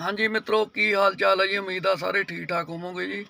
ਹਾਂਜੀ ਮਿੱਤਰੋ, ਕੀ ਹਾਲ ਚਾਲ ਹੈ ਜੀ? ਉਮੀਦ ਆ ਸਾਰੇ ਠੀਕ ਠਾਕ ਹੋਵੋਗੇ ਜੀ।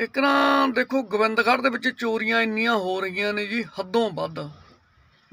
ਇੱਕ ਨਾ, ਦੇਖੋ, ਗੋਬਿੰਦਗੜ੍ਹ ਦੇ ਵਿੱਚ ਚੋਰੀਆਂ ਇੰਨੀਆਂ ਹੋ ਰਹੀਆਂ ਨੇ ਜੀ, ਹੱਦੋਂ ਵੱਧ।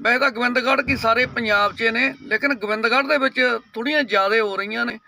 ਵੈਸੇ ਤਾਂ ਗੋਬਿੰਦਗੜ੍ਹ ਕੀ ਸਾਰੇ ਪੰਜਾਬ 'ਚ ਨੇ, ਲੇਕਿਨ ਗੋਬਿੰਦਗੜ੍ਹ ਦੇ ਵਿੱਚ ਥੋੜੀਆਂ ਜ਼ਿਆਦਾ ਹੋ ਰਹੀਆਂ ਨੇ।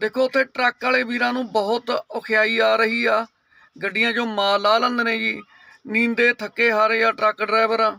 ਦੇਖੋ, ਉੱਥੇ ਟਰੱਕ ਵਾਲੇ ਵੀਰਾਂ ਨੂੰ ਬਹੁਤ ਔਖਿਆਈ ਆ ਰਹੀ ਆ। ਗੱਡੀਆਂ 'ਚੋਂ ਮਾਲ ਲਾ ਲੈਂਦੇ ਨੇ ਜੀ। ਨੀਂਦੇ ਥੱਕੇ ਹਾਰੇ ਆ ਟਰੱਕ ਡਰਾਈਵਰ।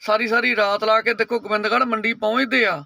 ਸਾਰੀ ਸਾਰੀ ਰਾਤ ਲਾ ਕੇ ਦੇਖੋ, ਗੋਬਿੰਦਗੜ੍ਹ ਮੰਡੀ ਪਹੁੰਚਦੇ ਆ।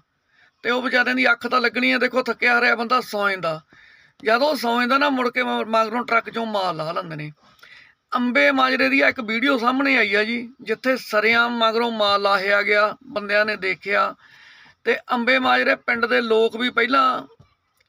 ਤੇ ਉਹ ਵਿਚਾਰਿਆਂ ਦੀ ਅੱਖ ਤਾਂ ਲੱਗਣੀ ਆ, ਦੇਖੋ ਥੱਕਿਆ ਹਾਰਿਆ ਬੰਦਾ ਸੌਂ ਜਾਂਦਾ। ਜਦੋਂ ਉਹ ਸੌਂ ਜਾਂਦਾ ਨਾ, ਮੁੜ ਕੇ ਮ- ਮਗਰੋਂ ਟਰੱਕ 'ਚੋਂ ਮਾਲ ਲਾ ਲੈਂਦੇ ਨੇ। ਅੰਬੇ ਮਾਜਰੇ ਦੀ ਆ ਇੱਕ ਵੀਡੀਓ ਸਾਹਮਣੇ ਆਈ ਆ ਜੀ, ਜਿੱਥੇ ਸਰਿਆਂ ਮਗਰੋਂ ਮਾਲ ਲਾਹਿਆ ਗਿਆ, ਬੰਦਿਆਂ ਨੇ ਦੇਖਿਆ। ਤੇ ਅੰਬੇ ਮਾਜਰੇ ਪਿੰਡ ਦੇ ਲੋਕ ਵੀ ਪਹਿਲਾਂ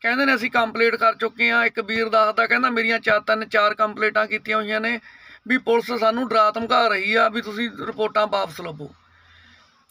ਕਹਿੰਦੇ ਨੇ, ਅਸੀਂ ਕੰਪਲੀਟ ਕਰ ਚੁੱਕੇ ਆ ਇੱਕ ਵੀਰ ਦੱਸਦਾ, ਕਹਿੰਦਾ, ਮੇਰੀਆਂ ਚਾਰ, ਤਿੰਨ, ਚਾਰ ਕੰਪਲੀਟਾਂ ਕੀਤੀਆਂ ਹੋਈਆਂ ਨੇ ਵੀ ਪੁਲਿਸ ਸਾਨੂੰ ਡਰਾ ਧਮਕਾ ਰਹੀ ਆ, ਵੀ ਤੁਸੀਂ ਰਿਪੋਰਟਾਂ ਵਾਪਸ ਲਵੋ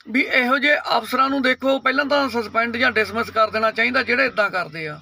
ਵੀ ਇਹੋ ਜਿਹੇ ਅਫਸਰਾਂ ਨੂੰ ਦੇਖੋ, ਪਹਿਲਾਂ ਤਾਂ ਸਸਪੈਂਡ ਜਾਂ ਡਿਸਮਿਸ ਕਰ ਦੇਣਾ ਚਾਹੀਦਾ, ਜਿਹੜੇ ਇਦਾਂ ਕਰਦੇ ਆ।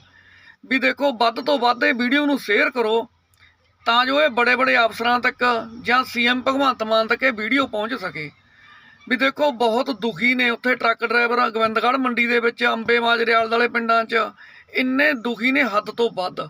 ਵੀ ਦੇਖੋ, ਵੱਧ ਤੋਂ ਵੱਧ ਇਹ ਵੀਡੀਓ ਨੂੰ ਸ਼ੇਅਰ ਕਰੋ, ਤਾਂ ਜੋ ਇਹ ਬੜੇ ਬੜੇ ਅਫਸਰਾਂ ਤੱਕ ਜਾਂ ਸੀਐਮ ਭਗਵੰਤ ਮਾਨ ਤੱਕ ਇਹ ਵੀਡੀਓ ਪਹੁੰਚ ਸਕੇ। ਵੀ ਦੇਖੋ, ਬਹੁਤ ਦੁਖੀ ਨੇ ਉੱਥੇ ਟਰੱਕ ਡਰਾਈਵਰ ਗੋਬਿੰਦਗੜ੍ਹ ਮੰਡੀ ਦੇ ਵਿੱਚ, ਅੰਬੇ ਮਾਜਰੇ ਆਲੇ ਦੁਆਲੇ ਪਿੰਡਾਂ 'ਚ। ਇੰਨੇ ਦੁਖੀ ਨੇ ਹੱਦ ਤੋਂ ਵੱਧ।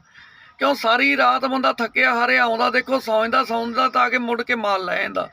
ਕਿਉਂ? ਸਾਰੀ ਰਾਤ ਬੰਦਾ ਥੱਕਿਆ ਹਾਰਿਆ ਆਉਂਦਾ, ਦੇਖੋ ਸੌਂਦਾ ਸੌਂਦਾ ਤਾਂ ਕਿ ਮੁੜ ਕੇ ਮਾਲ ਲੈ ਜਾਂਦਾ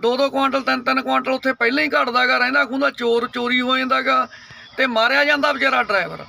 ਦੋ ਦੋ ਕੁਆਂਟਲ ਤਿੰਨ ਤਿੰਨ ਕੁਆਂਟਲ ਉੱਥੇ ਪਹਿਲਾਂ ਹੀ ਘਟਦਾਗਾ, ਰਹਿੰਦਾ ਖੁੰਦਾ, ਚੋਰ, ਚੋਰੀ ਹੋ ਜਾਂਦਾਗਾ ਤੇ ਮਾਰਿਆ ਜਾਂਦਾ ਵਿਚਾਰਾ ਡਰਾਈਵਰ।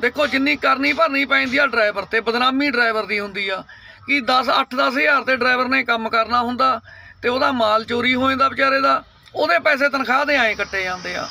ਦੇਖੋ, ਜਿੰਨੀ ਕਰਨੀ ਭਰਨੀ ਪੈਂਦੀ ਆ ਡਰਾਈਵਰ ਤੇ, ਬਦਨਾਮੀ ਡਰਾਈਵਰ ਦੀ ਹੁੰਦੀ ਆ। ਕਿ 10 8 ਹਜ਼ਾਰ ਤੇ ਡਰਾਈਵਰ ਨੇ ਕੰਮ ਕਰਨਾ ਹੁੰਦਾ ਤੇ ਉਹਦਾ ਮਾਲ ਚੋਰੀ ਹੋ ਜਾਂਦਾ ਵਿਚਾਰੇ ਦਾ, ਉਹਦੇ ਪੈਸੇ ਤਨਖਾਹ ਦੇ ਐਂ ਕੱਟੇ ਜਾਂਦੇ ਆ।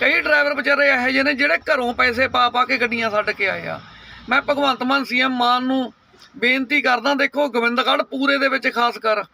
ਕਈ ਡਰਾਈਵਰ ਵਿਚਾਰੇ ਇਹੋ ਜਿਹੇ ਨੇ ਜਿਹੜੇ ਘਰੋਂ ਪੈਸੇ ਪਾ ਪਾ ਕੇ ਗੱਡੀਆਂ ਛੱਡ ਕੇ ਆਏ ਆ। ਮੈਂ ਭਗਵੰਤ ਮਾਨ ਸੀਐਮ ਮਾਨ ਨੂੰ ਬੇਨਤੀ ਕਰਦਾ, ਦੇਖੋ, ਗੋਬਿੰਦਗੜ੍ਹ ਪੂਰੇ ਦੇ ਵਿੱਚ ਖਾਸ ਕਰ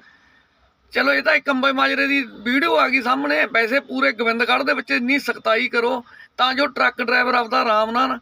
ਚਲੋ ਇਹ ਤਾਂ ਇੱਕ ਅੰਬੇ ਮਾਜਰੇ ਦੀ ਵੀਡੀਓ ਆ ਗਈ ਸਾਹਮਣੇ। ਵੈਸੇ ਪੂਰੇ ਗੋਬਿੰਦਗੜ੍ਹ ਦੇ ਵਿੱਚ ਇੰਨੀ ਸਖਤਾਈ ਕਰੋ ਤਾਂ ਜੋ ਟਰੱਕ ਡਰਾਈਵਰ ਆਪਦਾ ਆਰਾਮ ਨਾਲ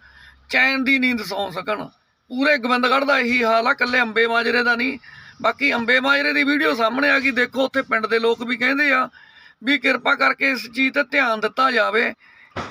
ਚੈਨ ਦੀ ਨੀਂਦ ਸੌਂ ਸਕਣ। ਪੂਰੇ ਗੋਬਿੰਦਗੜ੍ਹ ਦਾ ਇਹੀ ਹਾਲ ਆ ਕੱਲੇ ਅੰਬੇ ਮਾਜਰੇ ਦਾ ਨਹੀਂ। ਬਾਕੀ ਅੰਬੇ ਮਾਜਰੇ ਦੀ ਵੀਡੀਓ ਸਾਹਮਣੇ ਆ ਗਈ। ਦੇਖੋ ਉੱਥੇ ਪਿੰਡ ਦੇ ਲੋਕ ਵੀ ਕਹਿੰਦੇ ਆ ਵੀ ਕਿਰਪਾ ਕਰਕੇ ਇਸ ਚੀਜ਼ ਤੇ ਧਿਆਨ ਦਿੱਤਾ ਜਾਵੇ।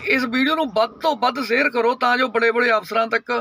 ਇਸ ਵੀਡੀਓ ਨੂੰ ਵੱਧ ਤੋਂ ਵੱਧ ਸ਼ੇਅਰ ਕਰੋ ਤਾਂ ਜੋ ਬੜੇ ਬੜੇ ਅਫਸਰਾਂ ਤੱਕ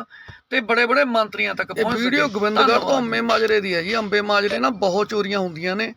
ਤੇ ਬੜੇ ਬੜੇ ਮੰਤਰੀਆਂ ਤੱਕ ਪਹੁੰਚ ਸਕੇ। ਵੀਡੀਓ ਗੋਬਿੰਦਗੜ੍ਹ ਤੋਂ ਅੰਬੇ ਮਾਜਰੇ ਦੀ ਹੈ ਜੀ। ਅੰਬੇ ਮਾਜਰੇ ਨਾਲ ਬਹੁਤ ਚੋਰੀਆਂ ਹੁੰਦੀਆਂ ਨੇ।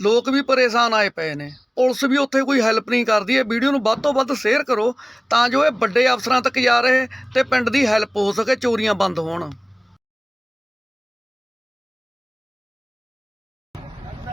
ਲੋਕ ਵੀ ਪਰੇਸ਼ਾਨ ਆਏ ਪਏ ਨੇ। ਪੁਲਿਸ ਵੀ ਉੱਥੇ ਕੋਈ ਹੈਲਪ ਨਹੀਂ ਕਰਦੀ। ਇਹ ਵੀਡੀਓ ਨੂੰ ਵੱਧ ਤੋਂ ਵੱਧ ਸ਼ੇਅਰ ਕਰੋ ਤਾਂ ਜੋ ਇਹ ਵੱਡੇ ਅਫਸਰਾਂ ਤੱਕ ਜਾ ਰਹੇ ਤੇ ਪਿੰਡ ਦੀ ਹੈਲਪ ਹੋ ਸਕੇ ਚੋਰੀਆਂ ਬੰਦ ਹੋਣ।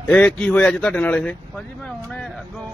ਇਹ ਕੀ ਹੋਇਆ ਜੀ ਤੁਹਾਡੇ ਨਾਲ ਇਹ? ਭਾਜੀ ਮੈਂ ਹੁਣੇ ਅੱਗੋਂ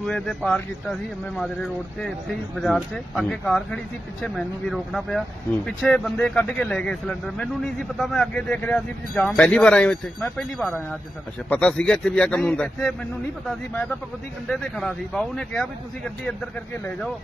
ਸੂਏ ਦੇ ਪਾਰ ਕੀਤਾ ਸੀ ਐਮਏ ਮਾਜਰੇ ਰੋਡ ਤੇ ਇੱਥੇ ਹੀ ਬਾਜ਼ਾਰ 'ਚ। ਅੱਗੇ ਕਾਰ ਖੜੀ ਸੀ ਪਿੱਛੇ ਮੈਨੂੰ ਵੀ ਰੋਕਣਾ ਪਿਆ। ਪਿੱਛੇ ਬੰਦੇ ਕੱਢ ਕੇ ਲੈ ਗਏ ਸਿਲੰਡਰ। ਮੈਨੂੰ ਨਹੀਂ ਸੀ ਪਤਾ ਮੈਂ ਅੱਗੇ ਦੇਖ ਰਿਹਾ ਸੀ ਕਿ ਜਾਮ ਪਹਿਲੀ। ਵਾਰ ਆਏ ਹੋ ਇੱਥੇ? ਮੈਂ ਪਹਿਲੀ ਵਾਰ ਆਇਆ ਅੱਜ ਸਰ। ਅੱਛਾ ਪਤਾ ਸੀਗਾ ਇੱਥੇ ਵੀ ਆ ਕੰਮ ਹੁੰਦਾ? ਇੱਥੇ ਮੈਨੂੰ ਨਹੀਂ ਪਤਾ ਸੀ। ਮੈਂ ਤਾਂ ਭਗਵਤੀ ਕੰਡੇ ਤੇ ਖੜਾ ਸੀ। ਬਾਊ ਨੇ ਕਿਹਾ ਵੀ ਤੁਸੀਂ ਗੱਡੀ ਇੱਧਰ ਕਰਕੇ ਲੈ ਜਾਓ।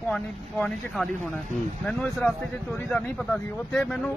ਪੁਆਣੀ ਪੁਆਣੀ 'ਚ ਖਾਲੀ ਹੋਣਾ। ਮੈਨੂੰ ਇਸ ਰਸਤੇ 'ਚ ਚੋਰੀ ਦਾ ਨਹੀਂ ਪਤਾ ਸੀ। ਉੱਥੇ ਮੈਨੂੰ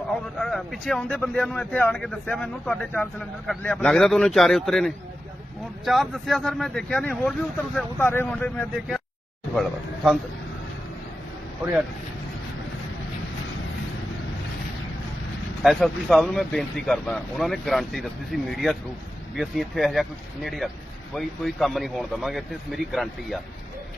ਪਿੱਛੇ ਆਉਂਦੇ ਬੰਦਿਆਂ ਨੂੰ ਇੱਥੇ ਆਣ ਕੇ ਦੱਸਿਆ ਮੈਨੂੰ ਤੁਹਾਡੇ ਚਾਰ ਸਿਲੰਡਰ ਕੱਢ ਲਿਆ ਲੱਗਦਾ ਤੁਹਾਨੂੰ ਚਾਰੇ ਉਤਰੇ ਨੇ। ਚਾਰ ਦੱਸਿਆ ਸਰ, ਮੈਂ ਦੇਖਿਆ ਨਹੀਂ, ਹੋਰ ਵੀ ਉਤਰ ਉਤਾਰੇ ਹੋਣਗੇ, ਮੈਂ ਦੇਖਿਆ। ਫੜ ਵਾ ਸੰਤ। ਔਰ ਯਾਰ ਐਸਐਸਪੀ ਸਾਹਿਬ ਨੂੰ ਮੈਂ ਬੇਨਤੀ ਕਰਦਾ, ਉਹਨਾਂ ਨੇ ਗਾਰੰਟੀ ਦਿੱਤੀ ਸੀ ਮੀਡੀਆ ਥਰੂ ਵੀ ਅਸੀਂ ਇੱਥੇ ਇਹੋ ਜਿਹਾ ਕੋਈ ਨੇੜੇ ਰੱਖ ਕੋਈ ਕੋਈ ਕੰਮ ਨਹੀਂ ਹੋਣ ਦਵਾਂਗੇ, ਇੱਥੇ ਮੇਰੀ ਗਾਰੰਟੀ ਆ।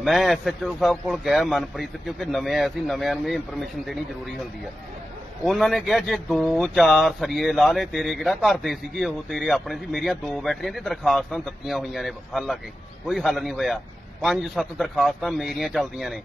ਮੈਂ ਐਸਐਚਓ ਸਾਹਿਬ ਕੋਲ ਗਿਆ ਮਨਪ੍ਰੀਤ, ਕਿਉਂਕਿ ਨਵੇਂ ਆਇਆ ਸੀ, ਨਵਿਆਂ ਨੂੰ ਇਹ ਇਨਫੋਰਮੇਸ਼ਨ ਦੇਣੀ ਜ਼ਰੂਰੀ ਹੁੰਦੀ ਆ। ਉਹਨਾਂ ਨੇ ਕਿਹਾ ਜੇ 2-4 ਸਰੀਏ ਲਾ ਲੇ ਤੇਰੇ ਕਿਹੜਾ ਘਰ ਦੇ ਸੀਗੇ ਉਹ ਤੇਰੇ ਆਪਣੇ ਸੀ ਮੇਰੀਆਂ ਦੋ ਬੈਟਰੀਆਂ ਦੀ ਦਰਖਾਸਤਾਂ ਦਿੱਤੀਆਂ ਹੋਈਆਂ ਨੇ ਹਾਲਾਂਕਿ ਕੋਈ ਹੱਲ ਨਹੀਂ ਹੋਇਆ। 5-7 ਦਰਖਾਸਤਾਂ ਮੇਰੀਆਂ ਚੱਲਦੀਆਂ ਨੇ।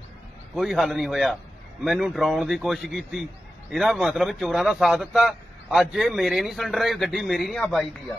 ਕੋਈ ਹੱਲ ਨਹੀਂ ਹੋਇਆ। ਮੈਨੂੰ ਡਰਾਉਣ ਦੀ ਕੋਸ਼ਿਸ਼ ਕੀਤੀ। ਇਹਦਾ ਮਤਲਬ ਚੋਰਾਂ ਦਾ ਸਾਥ ਦਿੱਤਾ। ਅੱਜ ਇਹ ਮੇਰੇ ਨਹੀਂ ਸਿਲੰਡਰ ਇਹ ਗੱਡੀ ਮੇਰੀ ਨਹੀਂ ਆ ਬਾਈ ਦੀ ਆ।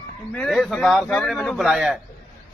ਇਹ ਸਰਦਾਰ ਸਾਹਿਬ ਨੇ ਮੈਨੂੰ ਬੁਲਾਇਆ।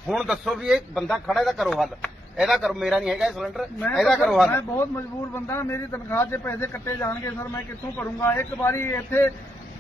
ਹੁਣ ਦੱਸੋ ਵੀ ਇਹ ਬੰਦਾ ਖੜਾ ਇਹਦਾ ਕਰੋ ਹੱਲ। ਇਹਦਾ ਕਰੋ ਮੇਰਾ ਨਹੀਂ ਹੈਗਾ ਇਹ ਸਿਲੰਡਰ ਇਹਦਾ ਕਰੋ ਮੈਂ ਬਹੁਤ ਮਜਬੂਰ ਬੰਦਾ ਮੇਰੀ ਤਨਖਾਹ 'ਚ ਪੈਸੇ ਕੱਟੇ ਜਾਣਗੇ ਸਰ ਮੈਂ ਕਿੱਥੋਂ ਕਰੂੰਗਾ ਇੱਕ ਵਾਰੀ ਇੱਥੇ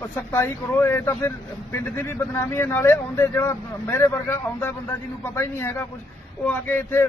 ਸਖਤਾਈ ਕਰੋ ਇਹ ਤਾਂ ਫਿਰ ਪਿੰਡ ਦੀ ਵੀ ਬਦਨਾਮੀ ਹੈ ਨਾਲੇ ਆਉਂਦੇ ਜਿਹੜਾ ਮੇਰੇ ਵਰਗਾ ਆਉਂਦਾ ਬੰਦਾ ਜਿਹਨੂੰ ਪਤਾ ਹੀ ਨਹੀਂ ਹੈਗਾ ਕੁਝ ਉਹ ਆ ਕੇ ਇੱਥੇ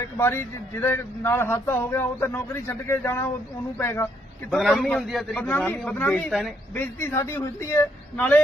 ਇੱਕ ਵਾਰੀ ਜਿਹਦੇ ਨਾਲ ਹਾਦਸਾ ਹੋ ਗਿਆ ਉਹ ਤਾਂ ਨੌਕਰੀ ਛੱਡ ਕੇ ਜਾਣਾ ਉਹ- ਉਹਨੂੰ ਕਿੱਥੋਂ ਬਦਨਾਮੀ? ਹੁੰਦੀ ਹੈ ਤੇਰੀ, ਬਦਨਾਮੀ ਬਦਨਾਮੀ। ਬੇਇੱਜ਼ਤੀ ਸਾਡੀ ਹੁੰਦੀ ਹੈ ਨਾਲੇ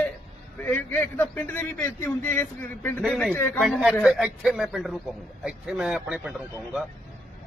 ਇੱਕ ਇੱਕ ਤਾਂ ਪਿੰਡ ਦੀ ਵੀ ਬੇਇੱਜ਼ਤੀ ਹੁੰਦੀ ਹੈ ਇਸ ਪਿੰਡ ਦੇ ਨਹੀਂ ਨਹੀਂ ਵਿੱਚ ਇਹ ਕੰਮ ਪਿੰਡ ਹੋ ਰਿਹਾ। ਇੱਥੇ ਇੱਥੇ ਮੈਂ ਪਿੰਡ ਨੂੰ ਕਹੂੰਗਾ ਇੱਥੇ ਮੈਂ ਆਪਣੇ ਪਿੰਡ ਨੂੰ ਕਹੂੰਗਾ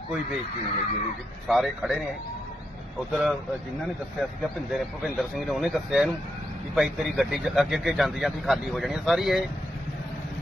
ਕੋਈ ਬੇਇੱਜ਼ਤੀ ਨਹੀਂ ਹੈਗੀ ਇਹਦੀ। ਸਾਰੇ ਖੜੇ ਨੇ ਉਧਰ ਜਿਨ੍ਹਾਂ ਨੇ ਦੱਸਿਆ ਸੀਗਾ ਭਿੰਦਰ ਨੇ ਭੁਪਿੰਦਰ ਸਿੰਘ ਨੇ ਉਹਨੇ ਦੱਸਿਆ ਇਹਨੂੰ ਕਿ ਭਾਈ ਤੇਰੀ ਗੱਡੀ ਜ- ਅੱਗੇ ਅੱਗੇ ਜਾਂਦੀ ਜਾਂਦੀ ਖਾਲੀ ਹੋ ਜਾਣੀ ਹੈ ਸਾਰੀ ਇਹ।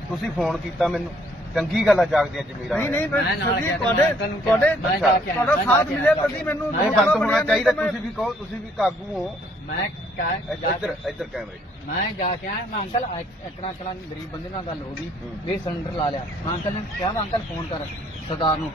ਤੁਸੀਂ ਫੋਨ ਕੀਤਾ ਮੈਨੂੰ। ਚੰਗੀ ਗੱਲ ਆ ਜਾਗਦੀਆਂ ਜ਼ਮੀਰਾਂ ਨਹੀਂ ਨਹੀਂ ਮੈਂ ਮੈਂ ਨਾਲ। ਸਰ ਜੀ ਗਿਆ ਤੇ ਤੁਹਾਡੇ ਮੈਂ ਤੁਹਾਨੂੰ ਕਿਹਾ, ਤੁਹਾਡੇ ਮੈਂ ਜਾ ਕੇ ਆਇਆ, ਤੁਹਾਡਾ ਮੈਂ ਸਾਥ ਜਾ ਕੇ ਮਿਲਿਆ ਆਇਆ। ਤਦੀ ਮੈਨੂੰ ਇਹ ਦੁਬਾਰਾ ਬੰਦ ਹੋਣਾ ਬਣਿਆ, ਨਹੀਂ ਚਾਹੀਦਾ ਤਾਂ ਮੈਂ- ਤੁਸੀਂ ਵੀ ਕਹੋ ਤੁਸੀਂ ਵੀ ਕਾਗੂ ਹੋ। ਮੈਂ ਇੱਧਰ ਕੇ ਇੱਧਰ ਕੈਮਰੇ ਮੈਂ ਜਾ ਕੇ ਆਇਆ ਮੈਂ ਅੰਕਲ ਇਕਣਾ ਇਕਣਾ ਗਰੀਬ ਬੰਦੇ ਨਾਲ ਗੱਲ ਹੋ ਗਈ। ਵੀ ਸਿਲੰਡਰ ਲਾ ਲਿਆ। ਮੈਂ ਅੰਕਲ ਨੇ ਕਿਹਾ ਵਾ ਅੰਕਲ ਫੋਨ ਕਰ ਸਰਦਾਰ ਨੂੰ।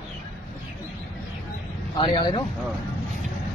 ਆਰੇ ਵਾਲੇ ਨੂੰ। ਹਾਂ।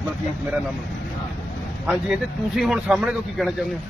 ਮਲਕੀਤ ਮੇਰਾ ਨਾਮ ਹਾਂ। ਹਾਂਜੀ ਇਹ ਤੇ ਤੁਸੀਂ ਹੁਣ ਸਾਹਮਣੇ ਤੋਂ ਕੀ ਕਹਿਣਾ ਚਾਹੁੰਦੇ ਹੋ?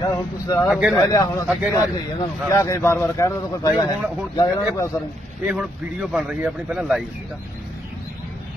ਯਾਰ ਹੁਣ ਤੁਸੀਂ ਅੱਗੇ ਨੂੰ ਲਿਆ ਹੁਣ ਅੱਗੇ ਨੂੰ ਇਹਨਾਂ ਨੂੰ। ਕਹੇ ਬਾਰ-ਬਾਰ ਕਹਿਣ ਦਾ ਕੋਈ ਫਾਇਦਾ ਨਹੀਂ, ਹੈ ਹੁਣ- ਹੁਣ ਜਾਂ ਇਹਨਾਂ ਨੂੰ ਕੋਈ ਅਸਰ ਨਹੀਂ ਇਹ ਹੁਣ ਵੀਡੀਓ ਬਣ ਰਹੀ ਹੈ ਆਪਣੀ ਪਹਿਲਾਂ ਲਾਈਵ ਸੀਗਾ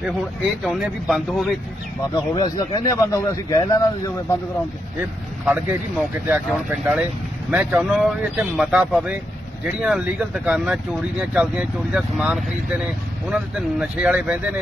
ਤੇ ਹੁਣ ਇਹ ਚਾਹੁੰਦੇ ਆ ਵੀ ਬੰਦ ਹੋਵੇ ਇੱਥੇ। ਬੰਦ ਹੋ ਗਿਆ ਅਸੀਂ ਤਾਂ ਕਹਿੰਦੇ ਆ ਬੰਦ ਹੋ ਗਿਆ ਅਸੀਂ ਗਏ ਲੈਣਾ ਜੋ ਬੰਦ ਕਰਾਉਣ ਤੇ। ਇਹ ਖੜ ਗਏ ਜੀ ਮੌਕੇ ਤੇ ਆ ਕੇ ਹੁਣ ਪਿੰਡ ਵਾਲੇ। ਮੈਂ ਚਾਹੁੰਦਾ ਵੀ ਇੱਥੇ ਮਤਾ ਪਵੇ ਜਿਹੜੀਆਂ ਲੀਗਲ ਦੁਕਾਨਾਂ ਚੋਰੀ ਦੀਆਂ ਚੱਲਦੀਆਂ ਚੋਰੀ ਦਾ ਸਮਾਨ ਖਰੀਦਦੇ ਨੇ ਉਹਨਾਂ ਦੇ ਤੇ ਨਸ਼ੇ ਵਾਲੇ ਬਹਿੰਦੇ ਨੇ।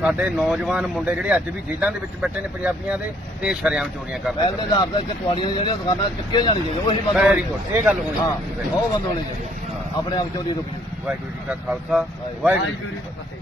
ਸਾਡੇ ਨੌਜਵਾਨ ਮੁੰਡੇ ਜਿਹੜੇ ਅੱਜ ਵੀ ਜੇਲ੍ਹਾਂ ਦੇ ਵਿੱਚ ਬੈਠੇ ਨੇ ਪੰਜਾਬੀਆਂ ਦੇ ਤੇ ਸ਼ਰਿਆਮ ਚੋਰੀਆਂ ਕਰਦੇ ਪਹਿਲ। ਆਧਾਰ ਇੱਥੇ ਕੁਆੜੀਆਂ ਜਿਹੜੀਆਂ ਦੁਕਾਨਾਂ ਚੁੱਕੇ ਜਾਣੀ ਚਾਹੀਦੇ ਉਹੀ ਬੰਦ good, ਇਹ ਗੱਲ ਹੋਣੀ ਹਾਂ। ਉਹ ਬੰਦ ਹੋਣੀ ਚਾਹੀਦੀ। ਆਪਣੇ ਆਪ ਚੋਰੀ ਰੁਕਣੀ ਵਾਹਿਗੁਰੂ ਜੀ ਕਾ ਖਾਲਸਾ ਵਾਹਿਗੁਰੂ ਜੀ ਕੀ ਫਤਿਹ।